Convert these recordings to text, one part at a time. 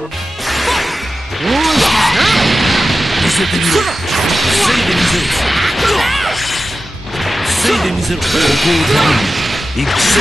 見せてみろ防いでみせろ防いでみせろここを頼む行くぞ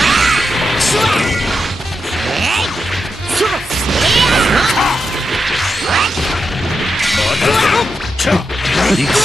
行くぞ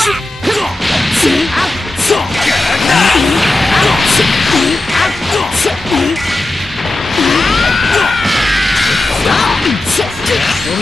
背後に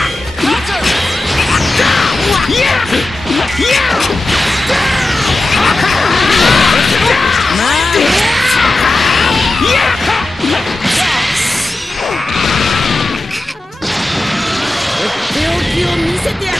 を見せてやる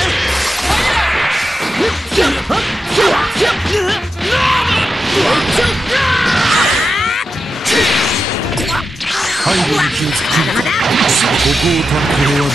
背後に気をつけここを頼むこ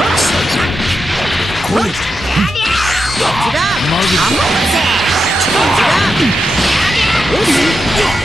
れはどうだ来いマグそ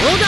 うだ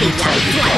背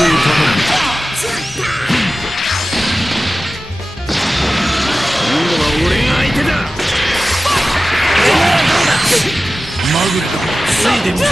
こを頼むマグルだ防いでみせろ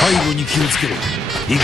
背後に気をつけろ行く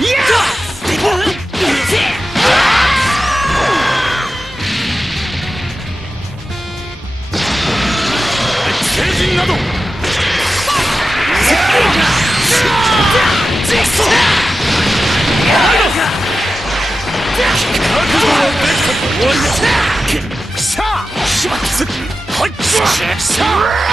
成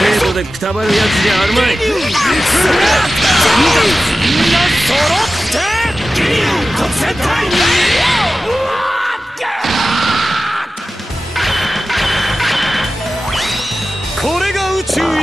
程度でくたばるやつじゃあるまい。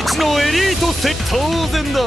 一のエリートセ当然だ。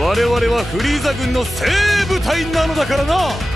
我々はフリーザ軍の精鋭部隊なのだからな。